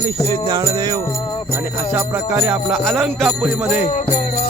आणि श्री ज्ञानदेव. आणि अशा प्रकारे आपला अलंकापुरीमध्ये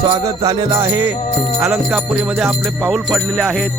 स्वागत झालेलं आहे. अलंकापुरीमध्ये आपले पाऊल पडलेले आहेत.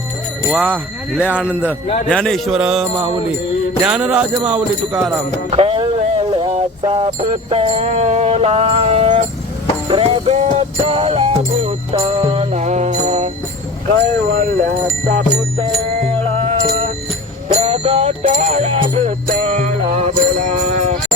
वा लय आनंद. ज्ञानेश्वर माऊली ज्ञानराज माऊली तुकाराम. कैवल्याचा पुतळा प्रगतला पुतळा बोला.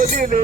बोधिले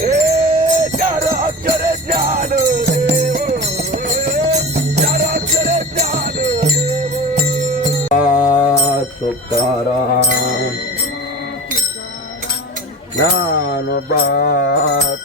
हे चार अक्षर ज्ञान देव चार अक्षर ज्ञान देव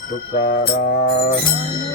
तुकाराम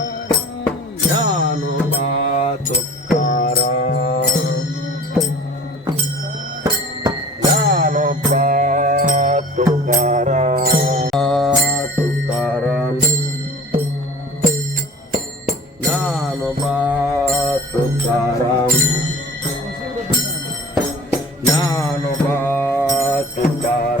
तुकाराम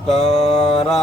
तुकारा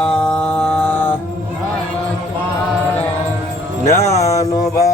ज्ञानोबा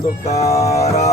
तुकारा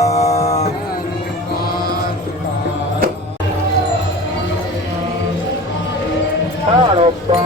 ज्ञानोबा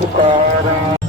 तुकारा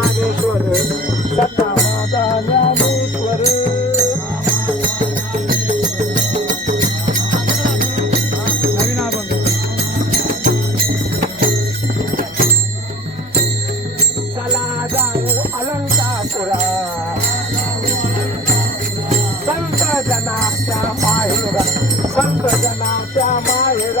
संत जनाच्या माहेरा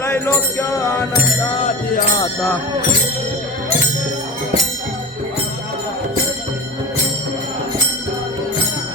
अवघ्याची त्रैलोक्य आनंदाची आता।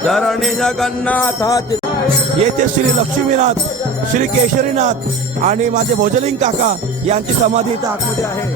धरणी जगन्नाथ येथे श्री लक्ष्मीनाथ श्री केशरीनाथ आणि माझे भोजलिंग काका यांची समाधी इथं आतमध्ये आहे.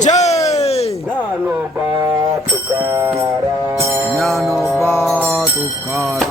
जय! ज्ञानोबा तुकाराम ज्ञानोबा तुकाराम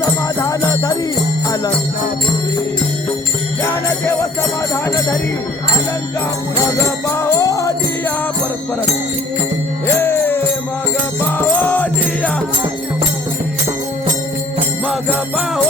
समाधान धरी अलंकापुरी। ज्ञानदेव समाधान धरी अलंकापुरी मग पाओ दिया परत हे मग पाओ दिया मग पाओ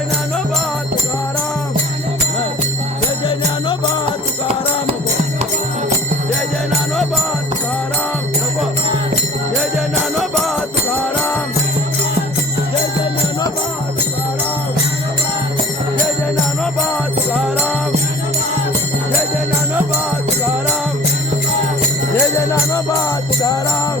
no bad Bukaram.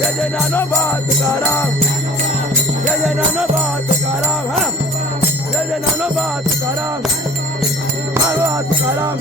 Yejena no bad Bukaram. Yejena no bad Bukaram. Yejena no bad Bukaram. Bad Bukaram.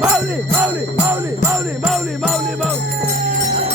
Mauli, Mauli, Mauli, Mauli, Mauli, Mauli, Mauli.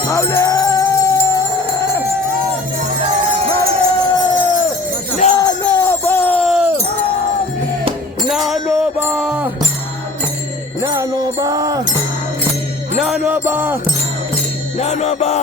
Mauli. ლანობა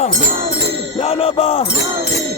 ლანობა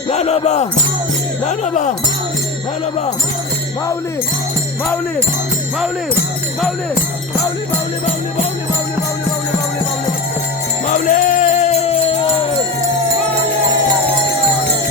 ლანობა ლანობა ლანობა მავლი მავლი მავლი მავლი მავლი მავლი მავლი მავლი მავლი მავლი მავლი მავლი მავლი მავლი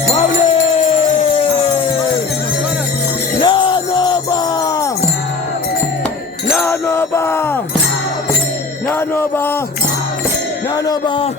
მავლი ლანობა ლანობა ლანობა ლანობა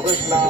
Krishna,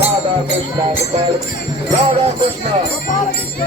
Radha Krishna, Gopal, Radha Krishna,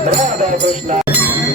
Radha Krishna,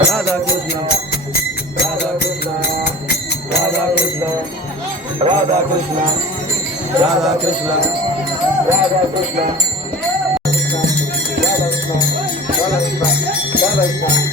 Radha Krishna, Radha Krishna, Radha Krishna, Radha Krishna, Radha Krishna, Radha Krishna, Radha Krishna, Radha Krishna, Radha Krishna.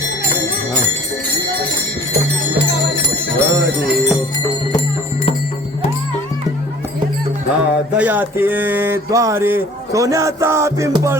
दयाते द्वारे सोन्याचा पिंपळ.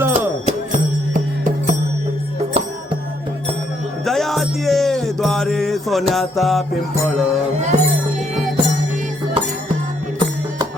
दयाते द्वारे सोन्याचा पिंपळ.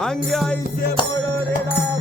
अंग्याईचे आईचे बळ रेडा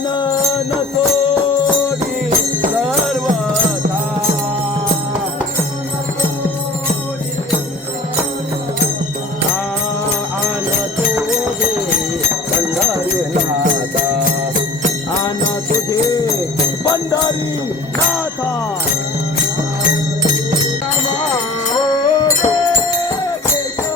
na na na.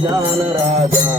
ज्ञान राजा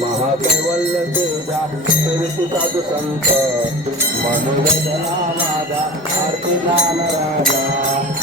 महाकैवल्य तेजा सेविती साधू संत मनुवेदना माझा आरती ज्ञान राजा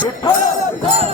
कैवल्य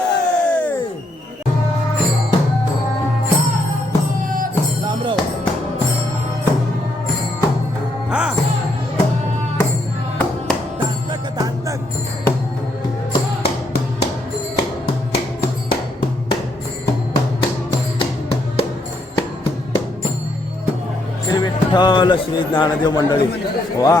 विठ्ठल श्री ज्ञानदेव मंडळी वा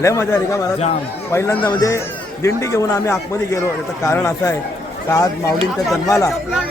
लय मजा आली का मला पहिल्यांदा म्हणजे दिंडी घेऊन आम्ही आतमध्ये गेलो त्याचं कारण असं आहे का आज माऊलींच्या जन्माला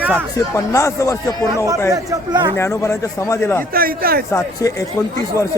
सातशे पन्नास वर्ष पूर्ण होत आहेत आणि ज्ञानोबराच्या समाधीला सातशे एकोणतीस वर्ष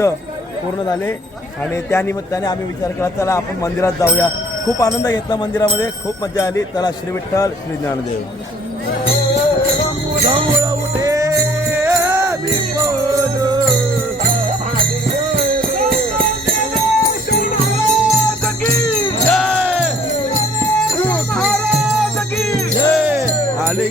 पूर्ण झाले आणि त्या निमित्ताने आम्ही विचार केला चला आपण मंदिरात जाऊया खूप आनंद घेतला मंदिरामध्ये खूप मजा आली चला श्री विठ्ठल श्री ज्ञानदेव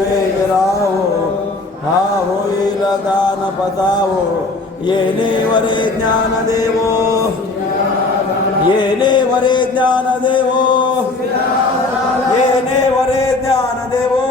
मनेशी विश्वेश्वराहो हा होईल दान पतावो येणे वरे ज्ञान देवो येणे वरे ज्ञान देवो येणे वरे ज्ञान देवो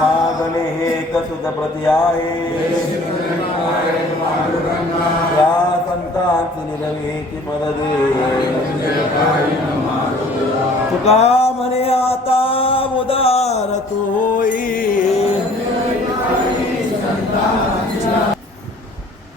मागणे हे कसुत प्रति आहे या संतांची निरवेची पद दे तुका म्हणे आता उदार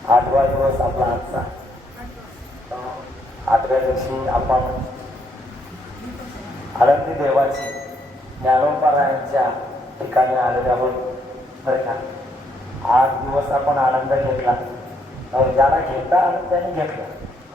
आठवा दिवस आपला आजचा आठव्या दिवशी आपण आनंदी देवाची ज्ञानोपारायणच्या ठिकाणी आलेले आहोत बरं का आठ दिवस आपण आनंद घेतला ज्याला घेता आनंदाने घेतला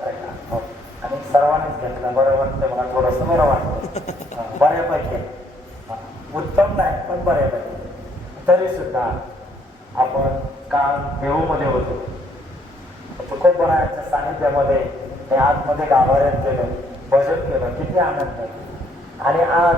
बरं का आणि सर्वांनीच घेतलं बरं वाटतं मला थोडंसं बरं वाटतं बऱ्यापैकी उत्तम नाही पण बऱ्यापैकी तरी सुद्धा आपण काल देऊमध्ये होतो. तुकोबरायांच्या सानिध्यामध्ये हे आतमध्ये गाभाऱ्यात गेलं भजन केलं किती आनंद. आणि आज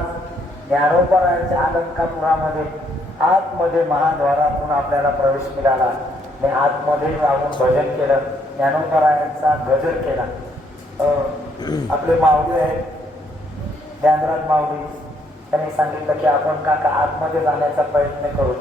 ज्ञानोबरायांच्या अलंकापुरामध्ये आतमध्ये महाद्वारातून आपल्याला प्रवेश मिळाला. आणि आतमध्ये राहून भजन केलं ज्ञानोपरायांचा गजर केला. आपले माऊली आहेत ज्ञानराज माऊली. त्यांनी सांगितलं की आपण काका आतमध्ये जाण्याचा प्रयत्न करू.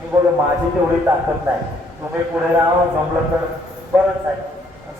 मी बोललो माझी तेवढी ताकद नाही. तुम्ही पुढे राहा जमलं तर. बरंच आहे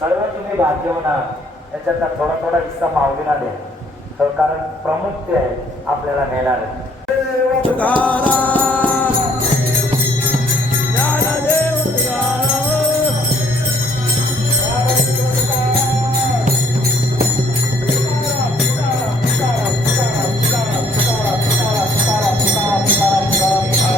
सर्व तुम्ही भाग्यवान आहात. त्याच्यातला थोडा थोडा हिस्सा माऊलीला द्या तर कारण प्रमुख ते आहे आपल्याला नेणार